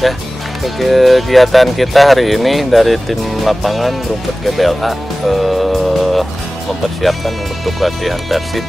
Ya, kegiatan kita hari ini dari tim lapangan rumput GBLA eh, mempersiapkan untuk latihan persib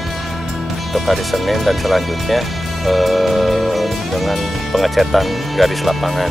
untuk hari Senin dan selanjutnya eh, dengan pengecetan garis lapangan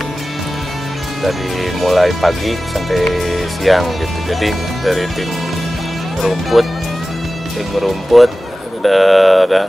dari mulai pagi sampai siang gitu. Jadi dari tim rumput, tim rumput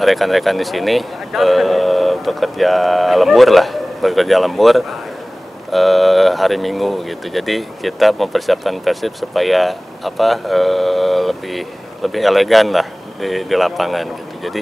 rekan-rekan di sini eh, bekerja lembur lah, bekerja lembur eh, hari Minggu gitu. Jadi kita mempersiapkan Persib supaya apa eh, lebih lebih elegan lah di, di lapangan gitu. Jadi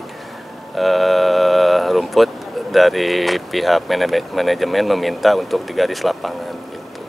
eh, rumput dari pihak manaj- manajemen meminta untuk di garis lapangan gitu.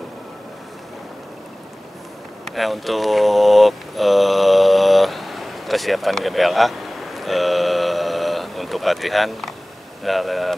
Nah untuk eh, kesiapan GBLA eh, untuk latihan dalam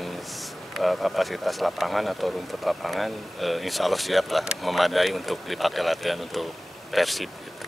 eh, kapasitas lapangan atau rumput lapangan eh, insya Allah siap lah memadai untuk dipakai latihan untuk persib gitu.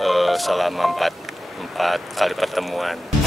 Eh, selama empat, empat kali pertemuan.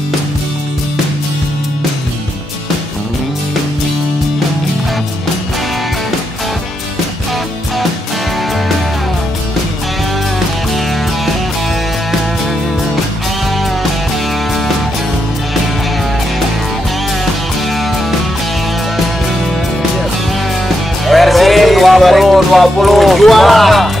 2020 juara